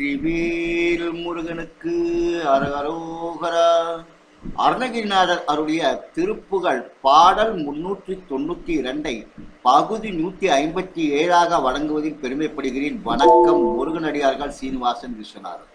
வெற்றிவேல் முருகனுக்கு அரகரோகரா. அருணகிரிநாதர் அருடைய திருப்புகழ் பாடல் முன்னூற்றி தொண்ணூத்தி இரண்டை பகுதி நூத்தி ஐம்பத்தி ஏழாக வழங்குவதில் பெருமைப்படுகிறேன். வணக்கம் முருகனடியார்கள் சீனிவாசன் விஸ்வநாதன்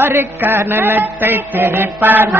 அருக்கனலத்தை திரிப்பார்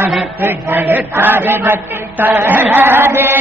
மனத்து கழுத்தாறு தராதே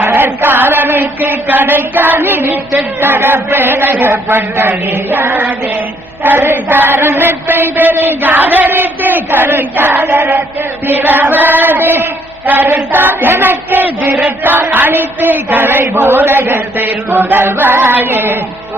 அறக்காரனுக்கு கடைக்காலி நிட்டு தர பேரக பட்டடியாதே கருக்காரணத்தை பெருகாதரித்து கருக்காதரத்து திரவாதே கருத்தால் எனக்கு திருத்தால் அழித்து கரை போதகத்தில் முதல்வாயே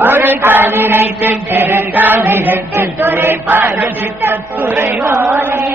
ஒரு காலினைத்து திருக்காலிற்கு துறை பாலசித்த துறைவோனே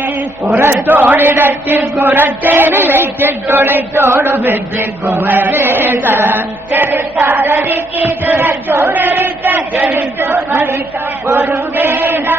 புறத்தோடிடத்தில் குரத்தேனை வைத்து தொலைத்தோடு பெற்று குமரேசா. கருத்தாதரிக்கு துறச்சோடருக்க கருத்தோமரிக்க ஒரு வேணா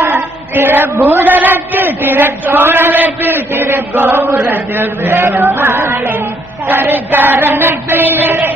கருக்காரணத்தை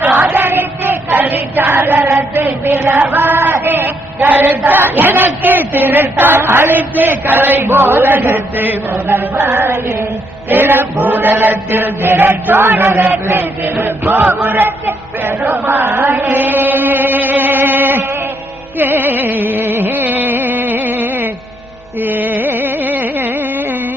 காதலித்து கலிக்காதலத்தை பிறவாதே கருத்தா எனக்கு திருத்தால் அழித்து கலை போலகத்தை முதல்வாயே திறப்பூதலத்தில் திறச்சோழத்தில் திருக்கோபுரத்தில் பெருமாள்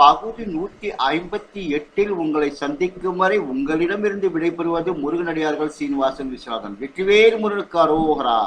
பகுதி நூத்தி ஐம்பத்தி எட்டில் உங்களை சந்திக்கும் வரை உங்களிடமிருந்து விடைபெறுவது முருகனடியார்கள் சீனிவாசன் விஸ்வநாதன். வெற்றிவேல் முருகனுக்கு அரோகரா.